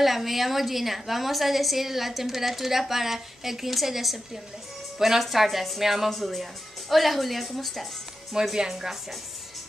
Hola, me llamo Gina. Vamos a decir la temperatura para el 15 de septiembre. Buenas tardes, me llamo Julia. Hola Julia, ¿cómo estás? Muy bien, gracias.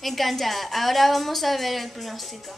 Encantada. Ahora vamos a ver el pronóstico.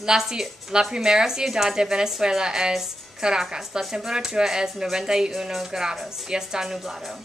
La, la primera ciudad de Venezuela es Caracas. La temperatura es 91 grados y está nublado.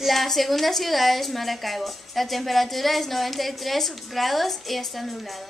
La segunda ciudad es Maracaibo. La temperatura es 93 grados y está nublado.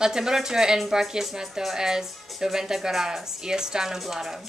La temperatura en Barquisimeto es 90 grados y está nublado.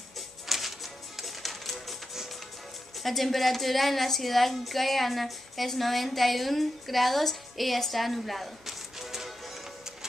La temperatura en la ciudad Guyana es 91 grados y está nublado.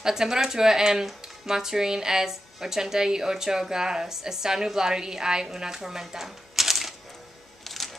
La temperatura en Maturín es 88 grados. Está nublado y hay una tormenta.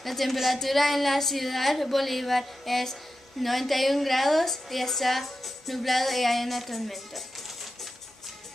La temperatura en la ciudad Bolívar es 91 grados y está nublado y hay una tormenta.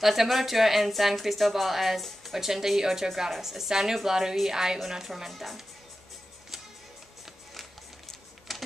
La temperatura en San Cristóbal es 88 grados. Está nublado y hay una tormenta.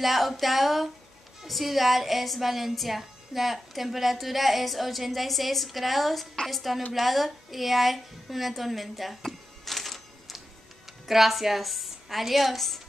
La octava ciudad es Valencia. La temperatura es 86 grados, está nublado y hay una tormenta. Gracias. Adiós.